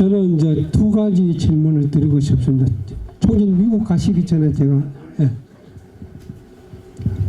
저는 이제 두 가지 질문을 드리고 싶습니다. 총장 미국 가시기 전에 제가 예.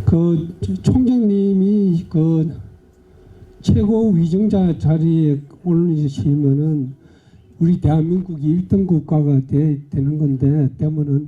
그 총장님이 그 최고 위정자 자리에 올리시면은 우리 대한민국이 1등 국가가 돼, 되는 건데 때문은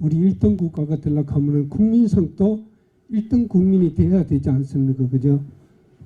우리 1등 국가가 되려고 하면은 국민성도 1등 국민이 돼야 되지 않습니까? 그죠?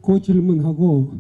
그 질문하고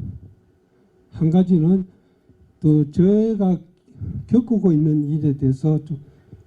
한 가지는 또 저희가 겪고 있는 일에 대해서 좀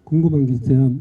궁금한 게 있어요.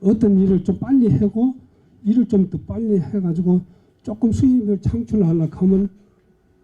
어떤 일을 좀 빨리 하고 일을 좀 더 빨리 해가지고 조금 수입을 창출하려고 하면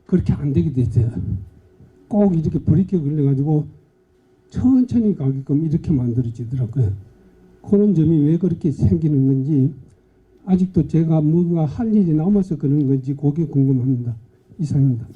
그렇게 안 되게 되죠. 꼭 이렇게 브레이크 걸려가지고 천천히 가게끔 이렇게 만들어지더라고요. 그런 점이 왜 그렇게 생기는 건지 아직도 제가 뭔가 할 일이 남아서 그런 건지 그게 궁금합니다. 이상입니다.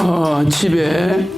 어, 집에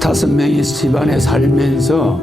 다섯 명이 집안에 살면서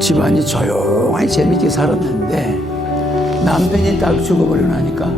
집안이 조용하게 재밌게 살았는데 남편이 딱 죽어버려 나니까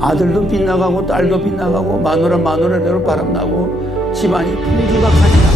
아들도 빗나가고 딸도 빗나가고 마누라 마누라대로 바람나고 집안이 풍지박하니까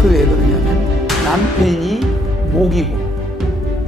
그왜 그러냐면 남편이 목이고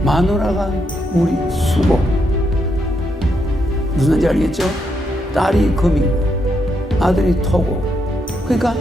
마누라가 우리 수고 무슨 말인지 알겠죠? 딸이 금이고 아들이 토고 그러니까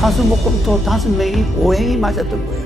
화수목금토 다섯 명이 오행이 맞았던 거예요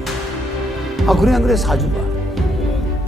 아 그래 안 그래 사주가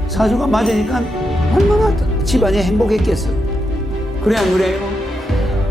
사주가 맞으니까 얼마나 집안이 행복했겠어 그래 안 그래요?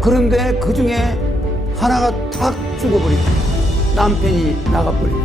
그런데 그 중에 하나가 탁 죽어버리고 남편이 나가버리고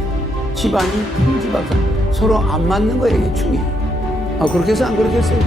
집안이 풍지박산 서로 안 맞는 거예요 이게 충이 아 그렇게 해서 안 그렇게 했어요?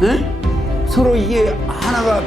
네? 서로 이게 하나가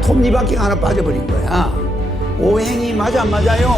톱니바퀴가 하나 빠져버린 거야. 오행이 맞아 안 맞아요?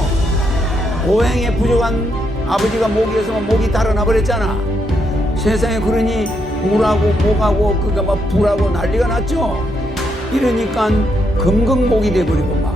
오행에 부족한 아버지가 모기에서 목이 달아나 버렸잖아. 세상에 그러니 물하고 목하고 그가 막 불하고 난리가 났죠. 이러니까 금극목이 돼버리고 막,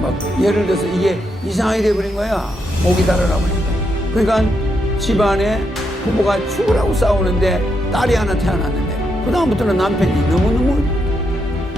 막 예를 들어서 이게 이상하게 돼버린 거야. 목이 달아나 버리니까. 그러니까 집안에 부부가 죽으라고 싸우는데 딸이 하나 태어났는데 그 다음부터는 남편이 너무너무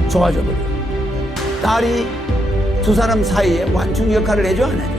좋아져 버려. 딸이 두 사람 사이에 완충 역할을 해줘 안 해줘?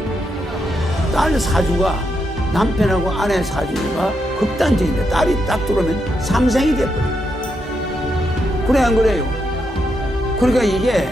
딸 사주가 남편하고 아내 사주가 극단적인데 딸이 딱 들어오면 삼생이 돼버려. 그래 안 그래요? 그러니까 이게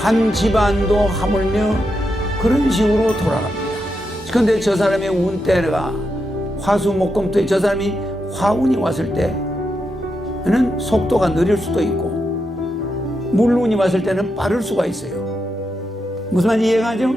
한 집안도 하물며 그런 식으로 돌아갑니다. 근데 저 사람의 운 때가 화수목금토에 저 사람이 화운이 왔을 때는 속도가 느릴 수도 있고 물운이 왔을 때는 빠를 수가 있어요. 무슨 말인지 이해가죠?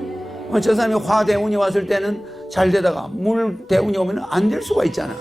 어, 저 사람이 화대운이 왔을 때는 잘 되다가 물대운이 오면 안 될 수가 있잖아.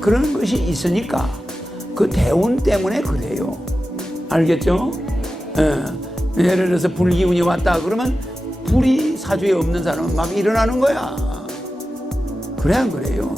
그런 것이 있으니까 그 대운 때문에 그래요. 알겠죠? 예. 예를 들어서 불기운이 왔다 그러면 불이 사주에 없는 사람은 막 일어나는 거야. 그래 안 그래요?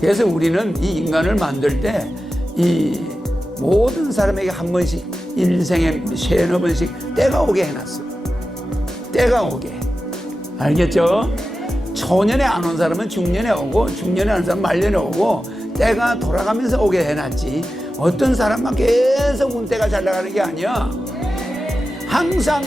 그래서 우리는 이 인간을 만들 때이 모든 사람에게 한 번씩 인생에 세너 번씩 때가 오게 해놨어. 때가 오게. 알겠죠? 초년에 안 온 사람은 중년에 오고 중년에 안 온 사람은 말년에 오고 때가 돌아가면서 오게 해놨지. 어떤 사람만 계속 운때가 잘 나가는 게 아니야. 항상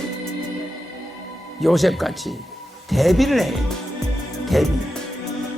요셉같이 대비를 해. 대비.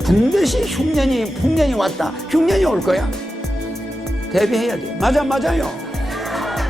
반드시 흉년이, 풍년이 왔다. 흉년이 올 거야. 대비해야 돼. 맞아, 맞아요.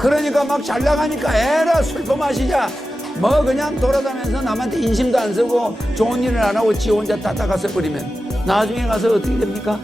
그러니까 막 잘 나가니까 에라 슬퍼 마시자. 뭐 그냥 돌아다니면서 남한테 인심도 안 쓰고 좋은 일을 안 하고 지 혼자 따따가서 버리면 나중에 가서 어떻게 됩니까?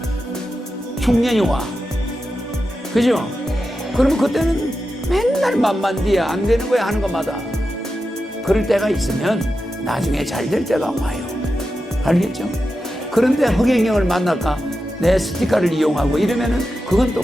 흉년이 와. 그죠? 그러면 그때는 맨날 만만디야. 안 되는 거야 하는 것마다. 그럴 때가 있으면 나중에 잘 될 때가 와요. 알겠죠? 그런데 허경영을 만날까? 내 스티커를 이용하고 이러면은 그건 또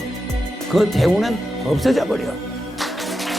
그 대우는 없어져 버려.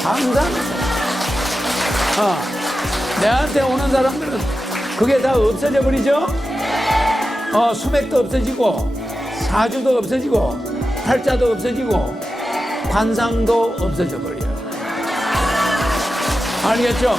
항상 어, 내한테 오는 사람들은 그게 다 없어져 버리죠? 어, 수맥도 없어지고 사주도 없어지고 팔자도 없어지고 관상도 없어져 버려요. 알겠죠?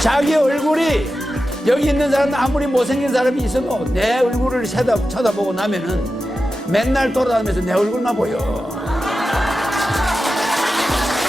자기 얼굴이 여기 있는 사람은 아무리 못생긴 사람이 있어도 내 얼굴을 쳐다, 쳐다보고 나면은 맨날 돌아다니면서 내 얼굴만 보여.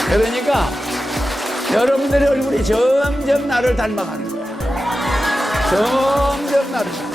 그러니까 여러분들의 얼굴이 점점 나를 닮아가는 거야. 점점 나를 닮아.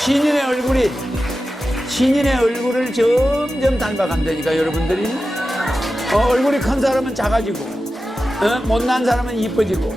신인의 얼굴이 신인의 얼굴을 점점 닮아간다니까 여러분들이 어, 얼굴이 큰 사람은 작아지고 어? 못난 사람은 이뻐지고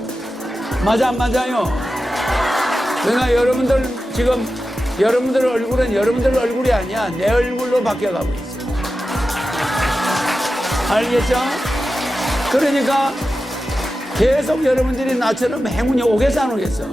맞아 안 맞아요? 그러니까 여러분들 지금 여러분들 얼굴은 여러분들 얼굴이 아니야 내 얼굴로 바뀌어가고 있어 알겠죠? 그러니까 계속 여러분들이 나처럼 행운이 오겠어 안 오겠어?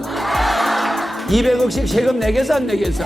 200억씩 세금 내겠어 안 내겠어?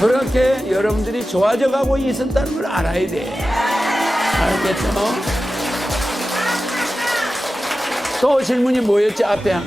그렇게 여러분들이 좋아져 가고 있었다는 걸 알아야 돼. 알겠죠? 또 질문이 뭐였지 앞에?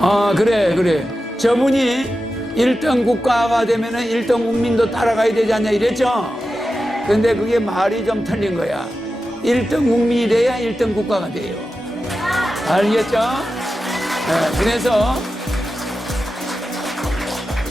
아 그래 그래 저분이 1등 국가가 되면은 1등 국민도 따라가야 되지 않냐 이랬죠? 근데 그게 말이 좀 틀린 거야 1등 국민이 돼야 1등 국가가 돼요 알겠죠? 네, 그래서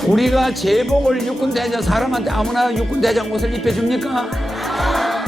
우리가 제복을 육군 대장 사람한테 아무나 육군 대장 옷을 입혀줍니까?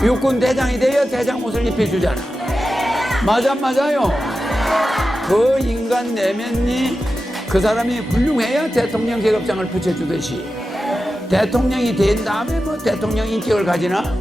육군 대장이 돼야 대장 옷을 입혀주잖아. 맞아 안 맞아요. 그 인간 내면이 그 사람이 훌륭해야 대통령 계급장을 붙여주듯이 대통령이 된 다음에 뭐 대통령 인격을 가지나?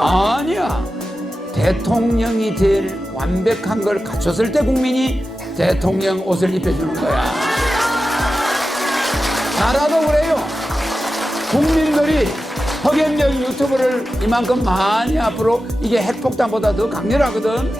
아니야. 대통령이 될 완벽한 걸 갖췄을 때 국민이 대통령 옷을 입혀주는 거야. 나라도 그래요. 국민들이 허경영 유튜브를 이만큼 많이 앞으로 이게 핵폭탄보다 더 강렬하거든.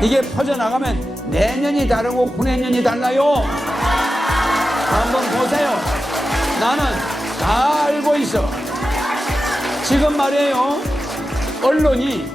이게 퍼져나가면 내년이 다르고 후내년이 달라요. 한번 보세요. 나는 다 알고 있어. 지금 말이에요. 언론이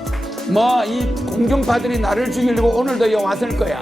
뭐 이 공중파들이 나를 죽이려고 오늘도 여기 왔을 거야.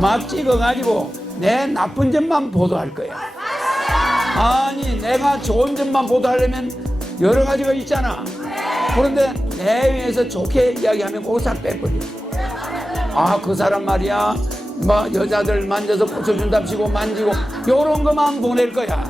막 찍어가지고 내 나쁜 점만 보도할 거야. 아니 내가 좋은 점만 보도하려면 여러 가지가 있잖아. 그런데 내외에서 좋게 이야기하면 그거 싹 빼버려. 아 그 사람 말이야. 뭐 여자들 만져서 고쳐준답시고 만지고 요런 것만 보낼 거야.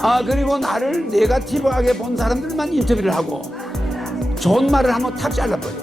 아 그리고 나를 네가티브하게 본 사람들만 인터뷰를 하고 좋은 말을 하면 탁 잘라버려.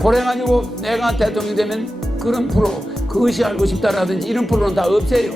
그래가지고 내가 대통령 되면 그런 프로 그것이 알고 싶다라든지 이런 프로는 다 없애요.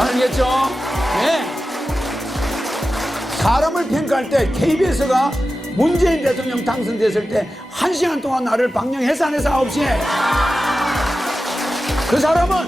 알겠죠? 네. 사람을 평가할 때 KBS가 문재인 대통령 당선됐을 때 한 시간 동안 나를 방영해서 안 해서 9시에 그 사람은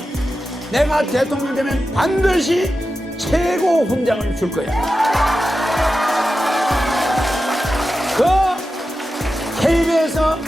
내가 대통령 되면 반드시 최고 훈장을 줄 거야. 그 KBS에서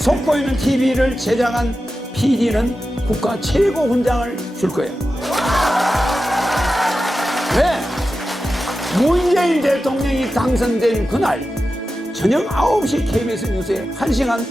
속보이는 TV를 제작한 PD는 국가 최고 훈장을 줄 거예요. 왜? 문재인 대통령이 당선된 그날 저녁 9시 KBS 뉴스에 1시간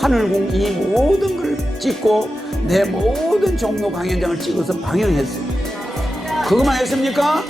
하늘공 이 모든 걸 찍고 내 모든 종로 강연장을 찍어서 방영했어요. 그것만 했습니까?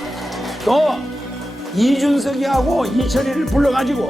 또 이준석이하고 이철이를 불러가지고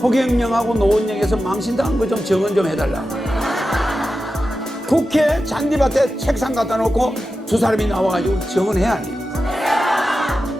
호경영하고 노원영에서 망신당한 거 좀 정언 좀 해달라. 국회 잔디밭에 책상 갖다 놓고 두 사람이 나와가지고 정언해야 해.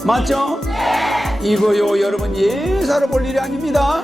맞죠? 이거요 여러분 예사로 볼 일이 아닙니다.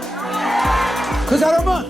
그 사람은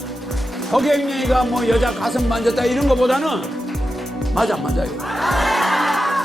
허경영이가 뭐 여자 가슴 만졌다 이런 거보다는 맞아 안 맞아요.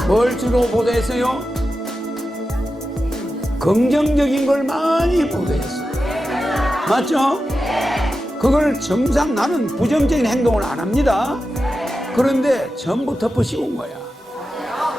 뭘 주로 보도했어요? 긍정적인 걸 많이 보도했어요. 맞죠? 그걸 정상 나는 부정적인 행동을 안 합니다. 그런데 전부 덮어씌운 거야.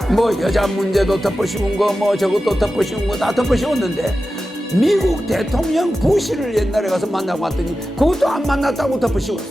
뭐 여자 문제도 덮어씌운 거, 뭐 저것도 덮어씌운 거 다 덮어씌웠는데 미국 대통령 부시를 옛날에 가서 만나고 왔더니 그것도 안 만났다고 덮어씌웠어.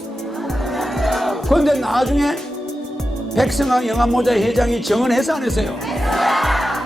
그런데 나중에 백승환 영화모자 회장이 정언해서 안 했어요.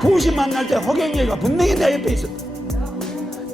부시 만날 때 허경영이가 분명히 내 옆에 있었다.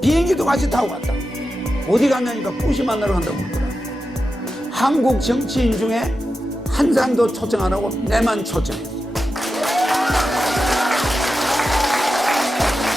비행기도 같이 타고 갔다. 어디 갔냐니까 부시 만나러 간다고 그러더라. 한국 정치인 중에 한 사람도 초청 안 하고 내만 초청했어.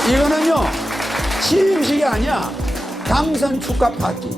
이거는요 취임식이 아니야 당선 축하 파티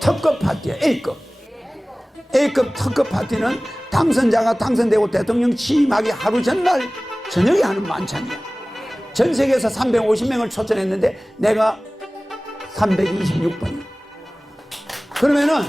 특급 파티야 A급 A급 특급 파티는 당선자가 당선되고 대통령 취임하기 하루 전날 저녁에 하는 만찬이야. 전 세계에서 350명을 초청했는데 내가 326번이야. 그러면은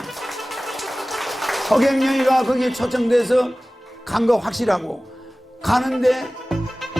허경영이가 거기에 초청돼서 간 거 확실하고 가는데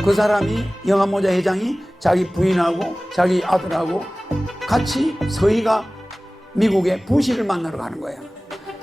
그 사람이 영암모자 회장이 자기 부인하고 자기 아들하고 같이 서희가 미국에 부시를 만나러 가는 거야.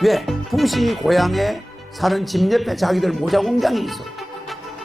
왜? 부시 고향에 사는 집 옆에 자기들 모자 공장이 있어.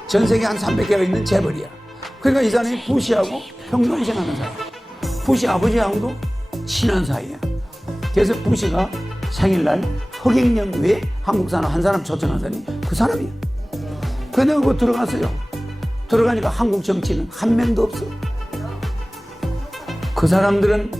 전 세계 한 300개가 있는 재벌이야. 그러니까 이 사람이 부시하고 평동생 하는 사이야. 부시 아버지하고도 친한 사이야. 그래서 부시가 생일날 허경영 외에 한국 사람 한 사람 초청한 사람이 그 사람이야. 근데 그거 들어갔어요. 들어가니까 한국 정치는 한 명도 없어. 그 사람들은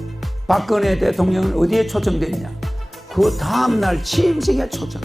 박근혜 대통령은 어디에 초청됐냐? 그 다음날 취임식에 초청.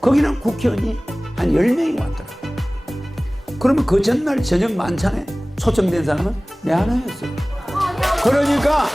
거기는 국회의원이 한 10명이 왔더라. 그러면 그 전날 저녁 만찬에 초청된 사람은 내 하나였어. 그러니까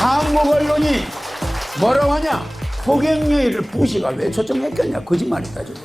한국 언론이 뭐라고 하냐? 호경영이를 부시가 왜 초청했겠냐? 거짓말이다, 저거.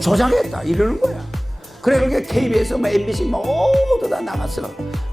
조작했다, 이러는 거야. 그래, 그게 KBS, 뭐 MBC 모두 다 나갔어.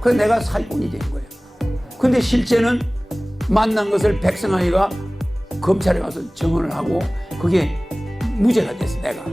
그래서 내가 살군이 된 거야. 근데 실제는 만난 것을 백성아이가 검찰에 가서 증언을 하고 그게 무죄가 됐어, 내가.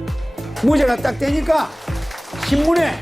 무죄가 딱 되니까 신문에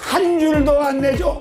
한 줄도 안 내줘.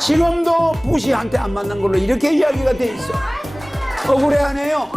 지금도 부시한테 안 만난 걸로 이렇게 이야기가 돼 있어. 억울해 안 해요?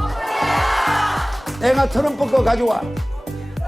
내가 트럼프 거 가져와.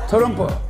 트럼프.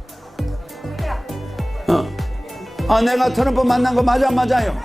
어. 아, 내가 트럼프 만난 거 맞아, 안 맞아요?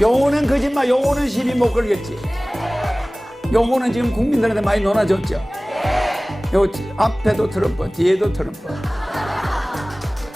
요거는 거짓말, 요거는 시비 못 걸겠지. 요거는 지금 국민들한테 많이 놀아줬죠. 요 뒤- 앞에도 트럼프, 뒤에도 트럼프.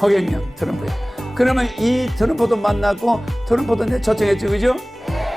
허경영 트럼프. 그러면 이 트럼프도 만났고 트럼프도 내 초청했죠, 그죠?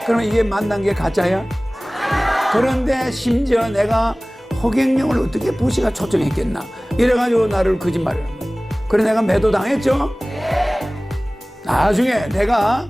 그러면 이게 만난 게 가짜야? 그런데 심지어 내가 허경영을 어떻게 부시가 초청했겠나? 이래가지고 나를 거짓말을. 그래 내가 매도 당했죠? 나중에 내가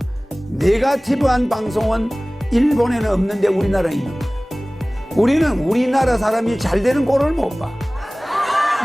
네가티브한 방송은 일본에는 없는데 우리나라에 있는 거야. 우리는 우리나라 사람이 잘 되는 꼴을 못 봐.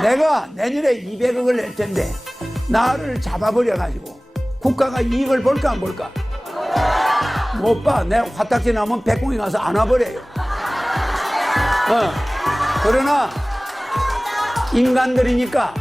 내가 내년에 200억을 낼 텐데 나를 잡아버려가지고 국가가 이익을 볼까 안 볼까? 못 봐. 내가 화딱지 나면 백공이 가서 안와버려요. 어. 그러나 인간들이니까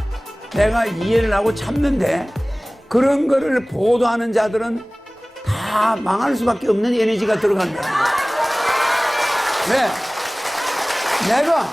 내가 이해를 하고 참는데 그런 거를 보도하는 자들은 다 망할 수밖에 없는 에너지가 들어간다. 왜? 내가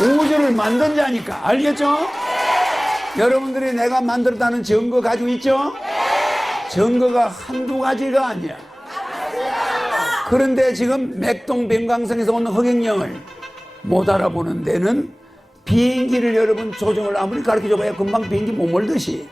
우주를 만든 자니까 알겠죠? 여러분들이 내가 만들었다는 증거 가지고 있죠? 증거가 한두 가지가 아니야. 그런데 지금 맥동 변광성에서 오는 허경영을 못 알아보는 데는 비행기를 여러분 조정을 아무리 가르쳐 줘봐야 금방 비행기 못 몰듯이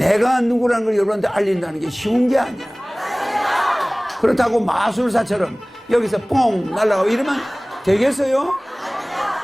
내가 누구라는 걸 여러분한테 알린다는 게 쉬운 게 아니야. 그렇다고 마술사처럼 여기서 뽕 날라가고 이러면 되겠어요?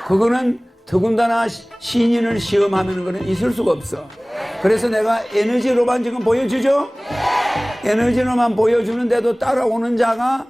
그거는 더군다나 시- 신인을 시험하는 거는 있을 수가 없어. 그래서 내가 에너지로만 지금 보여주죠? 에너지로만 보여주는데도 따라오는 자가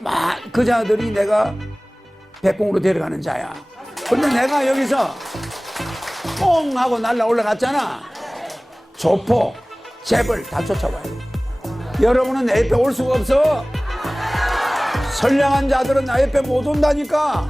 막그 자들이 내가 백공으로 데려가는 자야. 근데 내가 여기서 뽕 하고 날라 올라갔잖아. 조폭, 재벌 다 쫓아와요. 여러분은 내 옆에 올 수가 없어. 선량한 자들은 나 옆에 못 온다니까.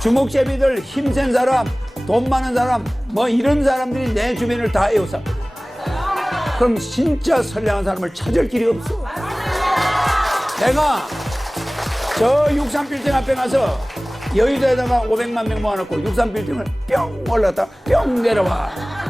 주먹제비들, 힘센 사람, 돈 많은 사람, 뭐 이런 사람들이 내 주변을 다 에워싸. 그럼 진짜 선량한 사람을 찾을 길이 없어. 내가 저 63빌딩 앞에 가서 여의도에다가 500만 명 모아놓고 63빌딩을 뿅 올랐다 뿅 내려와.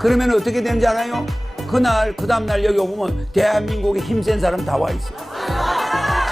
그러면 어떻게 되는지 알아요? 그날, 그 다음날 여기 오면 대한민국에 힘센 사람 다 와 있어.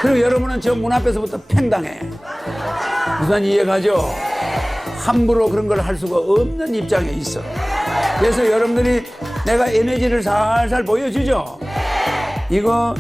그리고 여러분은 저 문 앞에서부터 팽당해. 무슨 이해가죠? 함부로 그런 걸 할 수가 없는 입장에 있어. 그래서 여러분들이 내가 에너지를 살살 보여주죠? 이거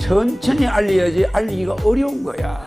천천히 알려야지 알리기가 어려운 거야.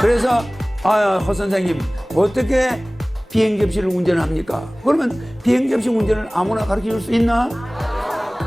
그래서, 아, 허 선생님, 어떻게 비행 접시를 운전합니까? 그러면 비행 접시 운전을 아무나 가르쳐 줄 수 있나?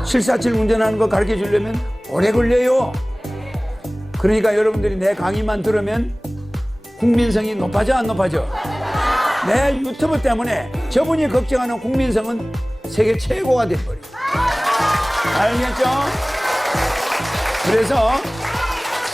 747 운전하는 거 가르쳐 주려면 오래 걸려요. 그러니까 여러분들이 내 강의만 들으면 국민성이 높아져 안 높아져? 내 유튜브 때문에 저분이 걱정하는 국민성은 세계 최고가 돼버려. 알겠죠? 그래서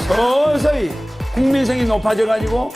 서서히 국민성이 높아져가지고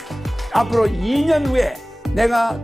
앞으로 2년 후에 내가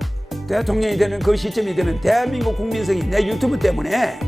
대통령이 되는 그 시점이 되면 대한민국 국민성이 내 유튜브 때문에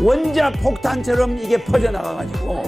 원자 폭탄처럼 이게 퍼져나가가지고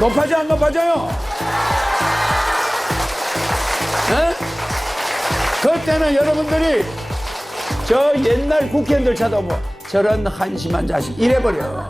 높아져 안 높아져요? 에? 그때는 여러분들이 저 옛날 국회의원들 쳐다보고 저런 한심한 자식 이래버려.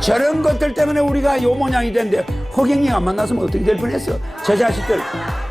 저런 것들 때문에 우리가 요 모양이 된데 허경이 안 만났으면 어떻게 될 뻔했어. 저 자식들.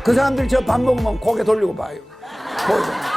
그 사람들 저 밥 먹으면 고개 돌리고 봐요. 고개.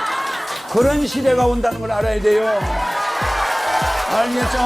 그런 시대가 온다는 걸 알아야 돼요. 알겠죠?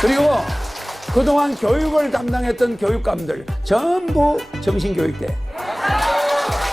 그리고 그동안 교육을 담당했던 교육감들 전부 정신교육대.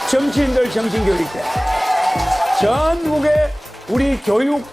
정치인들 정신교육대. 전국에 우리 교육,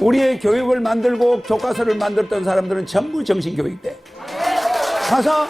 우리의 교육을 만들고 교과서를 만들었던 사람들은 전부 정신교육대. 가서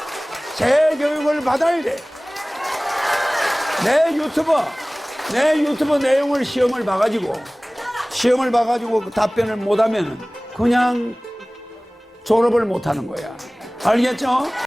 재교육을 받아야 돼. 내 유튜브, 내 유튜브 내용을 시험을 봐가지고, 시험을 봐가지고 그 답변을 못하면 그냥 졸업을 못하는 거야. 알겠죠?